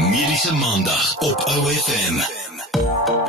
Mediese Maandag op OFM.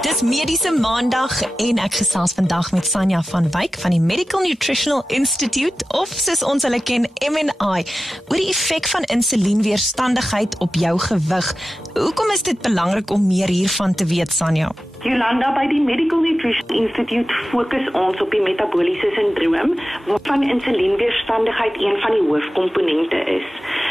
Dis Mediese Maandag en ek gesels vandag met Sanja van Wyk van die Medical Nutritional Institute of soos ons hulle ken MNI oor die effek van insulienweerstandigheid op jou gewig. Hoekom is dit belangrik om meer hiervan te weet Sanja? Jolanda by die Medical Nutrition Institute fokus ons op die metabooliese sindroom waarvan insulienweerstandigheid een van die hoofkomponente is.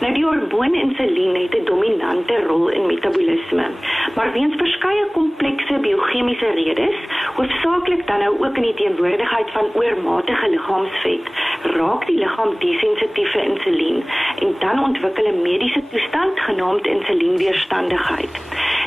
Nou die hormoon insulien het 'n dominante rol in metabolisme, maar weens verskeie komplekse biochemiese redes, hoofsaaklik dan nou ook in die teenwoordigheid van oormatige liggaamsvet, raak die liggaam desensitief vir insulien en dan ontwikkel 'n mediese toestand genaamd insulienweerstandigheid.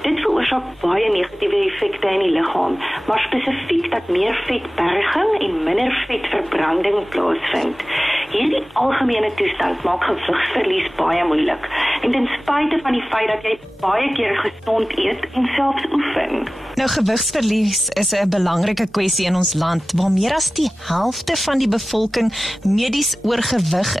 Dit veroorsaak baie negatiewe effekte in die liggaam, maar spesifiek dat meer vetberging en minder vetverbranding plaasvind. Hierdie algemene toestand maak gewigsverlies baie moeilik. En ten spyte van die feit dat jy baie keer gesond eet en selfs oefen. Nou gewigsverlies is 'n belangrike kwessie in ons land waar meer as die helfte van die bevolking medies oorgewig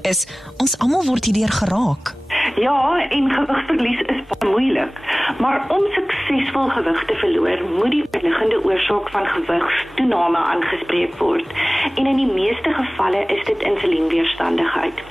is. Ons almal word hierdeur geraak. Ja, en gewigsverlies is baie moeilik. Maar om suksesvol gewig te verloor, moet die onderliggende oorsaak van gewigstoename aangespreek word. En in die meeste gevalle is dit insulienweerstandigheid.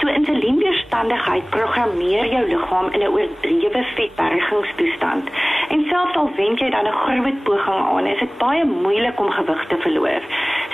So insulienweerstandigheid programmeer jou liggaam in 'n oordrewe vetbergingstoestand. En selfs al wend jy dan 'n groot poging aan, is dit baie moeilik om gewig te verloor.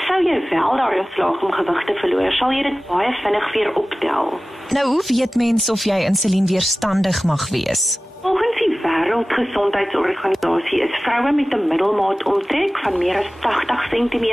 Sou jy wel daarin slaag om gewig te verloor, sal jy dit baie vinnig weer optel. Nou hoe weet mens of jy insulienweerstandig mag wees? Volgens die Wêreldgesondheidsorganisasie is vroue met 'n middelmaat omtrek van meer as 80 cm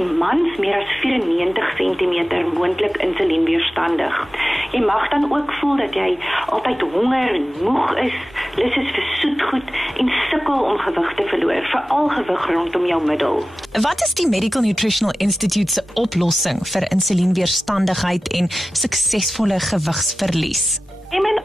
en mans meer as 94 cm moontlik insulienweerstandig. Jy mag dan ook voel dat jy altyd honger en moeg is, lus is vir soetgoed en sukkel om gewig te verloor, veral gewig rondom jou middel. Wat is die Medical Nutritional Institute se oplossing vir insulienweerstandigheid en suksesvolle gewigsverlies?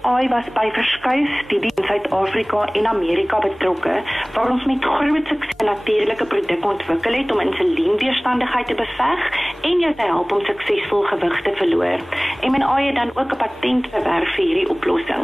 MNI was by verskeie studies in Suid-Afrika en Amerika betrokke waar ons met groot sukses natuurlike produkte ontwikkel het om insulienweerstandigheid te beveg en jou te help om suksesvol gewig te verloor. MNI het dan ook 'n patent verwerf vir hierdie oplossing.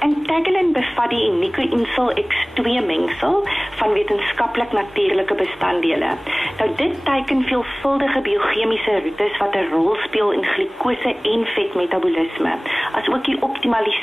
Integelin bevat die unieke Insul X2 mengsel van wetenskaplik natuurlike bestanddele. Nou dit teiken veelvuldige biochemiese roetes wat 'n rol speel in glikose en vetmetabolisme, asook die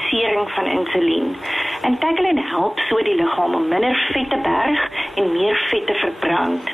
optimalisering van insulien. Integelin help so die liggaam om minder vet te berg en meer vet te verbrand.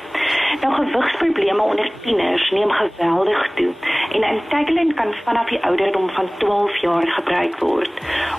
Nou gewigsprobleme onder tieners neem geweldig toe en Integelin kan vanaf die ouderdom van 12 jaar gebruik word.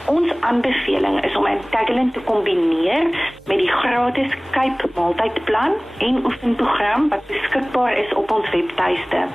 Ons aanbeveling is om Integelin te kombineer met die gratis Cape maaltydplan en oefenprogram wat beskikbaar is op ons webtuiste.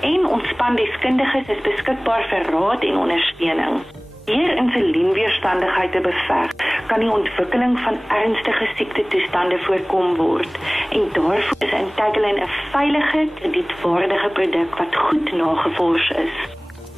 En ons spandeskundiges is beskikbaar vir raad en ondersteuning. Hier insulienweerstandigheid te beveg, kan die ontwikkeling van ernstige siektetoestande voorkom word. En daarvoor is Integelin 'n veilige, kredietwaardige produk wat goed nagevors is.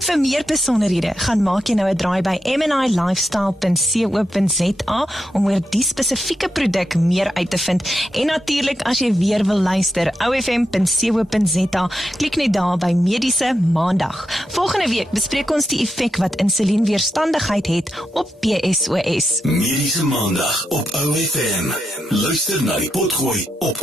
Vir meer besonderhede, gaan maak jy nou 'n draai by mnilifestyle.co.za om oor die spesifieke produk meer uit te vind. En natuurlik as jy weer wil luister, ofm.co.za, klik net daar by Mediese Maandag. Volgende week bespreek ons die effek wat insulienweerstandigheid het op PSOS. Mediese Maandag op OFM. Luister na die potgooi op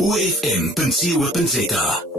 OFM.co.za.